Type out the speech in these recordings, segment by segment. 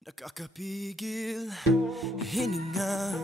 Nakakapigil hininga.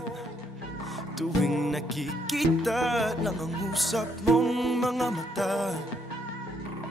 Tuwing nakikita lang ang usap mong mga mata.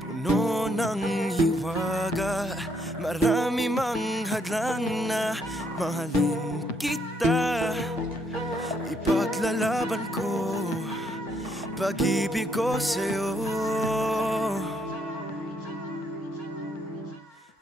Puno ng hiwaga Marami mang hadlang na mahalin kita. Ipaglalaban ko Pag-ibig ko sa'yo.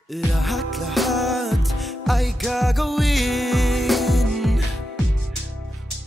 Lahat-lahat ay gagawin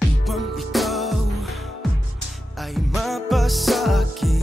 Upang ikaw ay mapasa akin.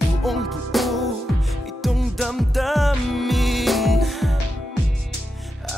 Buong buo itong damdamin.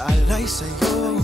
Alay sa'yo.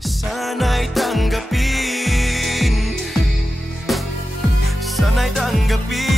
Sana'y tanggapin. Sana'y tanggapin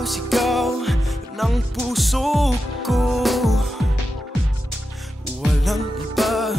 Sigaw, sigaw ng puso ko. Walang iba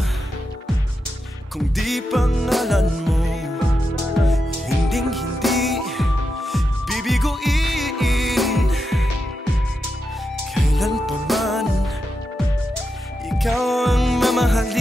Kung di pangalan mo. Hinding hindi Bibiguin. Kailan pa man Ikaw ang mamahalin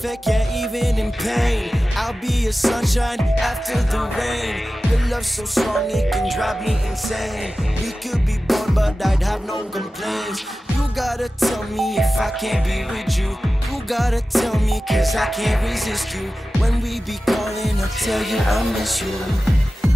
perfect, yeah, even in pain. I'll be your sunshine after the rain. Your love so strong, it can drive me insane. We could be born, but I'd have no complaints. You gotta tell me if I can't be with you. You gotta tell me, cause I can't resist you. When we be calling, I'll tell you I miss you.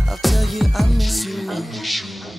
I'll tell you I miss you.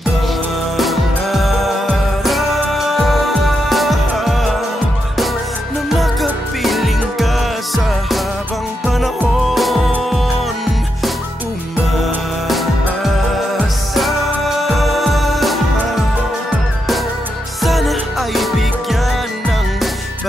Pangarap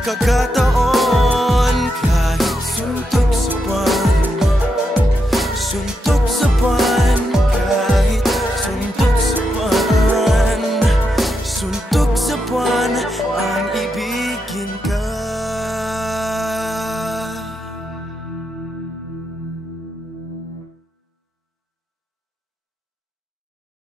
fuck a.